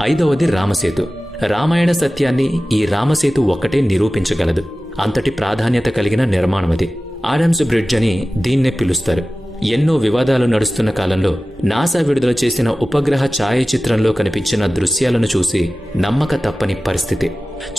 ఐదవది రామసేతు. రామాయణ సత్యాన్ని ఈ రామసేతు ఒక్కటే నిరూపించగలదు. అంతటి ప్రాధాన్యత కలిగిన నిర్మాణమది. ఆడమ్స్ బ్రిడ్జ్ అని దీన్నే పిలుస్తారు. ఎన్నో వివాదాలు నడుస్తున్న కాలంలో నాసా విడుదల చేసిన ఉపగ్రహ ఛాయాచిత్రంలో కనిపించిన దృశ్యాలను చూసి నమ్మక తప్పని పరిస్థితి.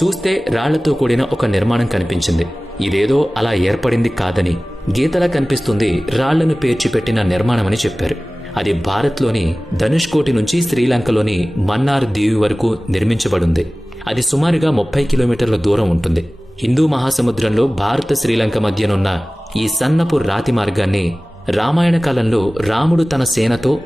చూస్తే రాళ్ళతో కూడిన ఒక నిర్మాణం కనిపించింది. ఇదేదో అలా ఏర్పడింది కాదని గీతలా కనిపిస్తుంది రాళ్ళను పేర్చిపెట్టిన నిర్మాణమని చెప్పారు. అది భారత్లోని ధనుష్కోటి నుంచి శ్రీలంకలోని మన్నార్ దీవి వరకు నిర్మించబడింది. అది సుమారుగా ముప్పై కిలోమీటర్ల దూరం ఉంటుంది. హిందూ మహాసముద్రంలో భారత శ్రీలంక మధ్యనున్న ఈ సన్నపు రాతి మార్గాన్ని రామాయణ కాలంలో రాముడు తన సేనతో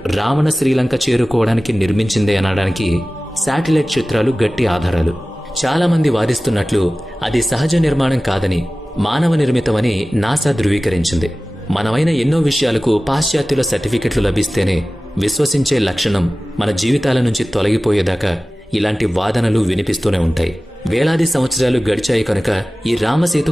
రావణ శ్రీలంక చేరుకోవడానికి నిర్మించిందే అనడానికి శాటిలైట్ చిత్రాలు గట్టి ఆధారాలు. చాలామంది వాదిస్తున్నట్లు అది సహజ నిర్మాణం కాదని మానవ నిర్మితమని నాసా ధృవీకరించింది. మనమైన ఎన్నో విషయాలకు పాశ్చాత్యుల సర్టిఫికెట్లు లభిస్తేనే విశ్వసించే లక్షణం మన జీవితాల నుంచి తొలగిపోయేదాకా ఇలాంటి వాదనలు వినిపిస్తూనే ఉంటాయి. వేలాది సంవత్సరాలు గడిచాయి కనుక ఈ రామసేతు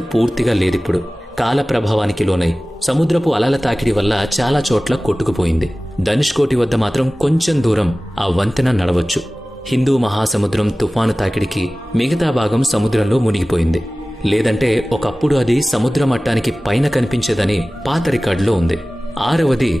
పూర్తిగా లేదిప్పుడు. కాల ప్రభావానికి లోనై సముద్రపు అలల తాకిడి వల్ల చాలా చోట్ల కొట్టుకుపోయింది. ధనుష్కోటి వద్ద మాత్రం కొంచెం దూరం ఆ వంతెన నడవచ్చు. హిందూ మహాసముద్రం తుఫాను తాకిడికి మిగతా భాగం సముద్రంలో మునిగిపోయింది. లేదంటే ఒకప్పుడు అది సముద్ర మట్టానికి పైన కనిపించేదని పాత రికార్డులో ఉంది. ఆరవది